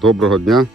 Доброго дня.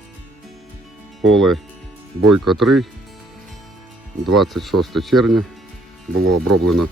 Поле Бойко 3, 26 червня. Було оброблено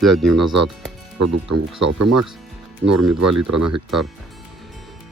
5 днів назад продуктом Вуксал Фемакс в нормі 2 літра на гектар.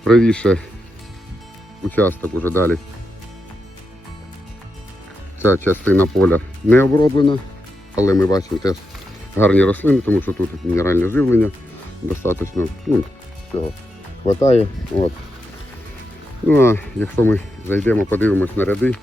Правіше участок уже далі. Ця частина поля не оброблена, але ми бачимо теж гарні рослини, тому що тут мінеральне живлення достатньо, ну, хватає. Ну а якщо ми зайдемо, подивимось на ряди,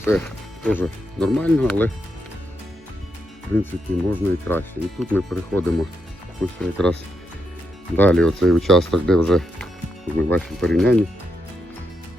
все теж нормально, але в принципі можна і краще. І тут ми переходимо ось якраз далі оцей участок, де вже ми бачимо порівняння.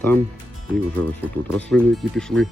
Там і вже ось тут рослини, які пішли.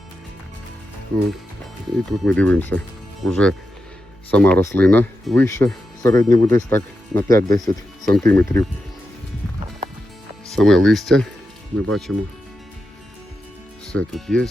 От. І тут ми дивимося, вже сама рослина вища, в середньому десь так на 5-10 сантиметрів. Саме листя ми бачимо. Все тут є,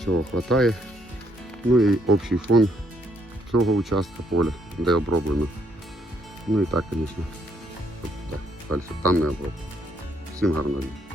всього вистачає. Ну і общий фон цього участка поля, де оброблено. Ну і так, звісно, далі там не оброблено. Всім гарного дня.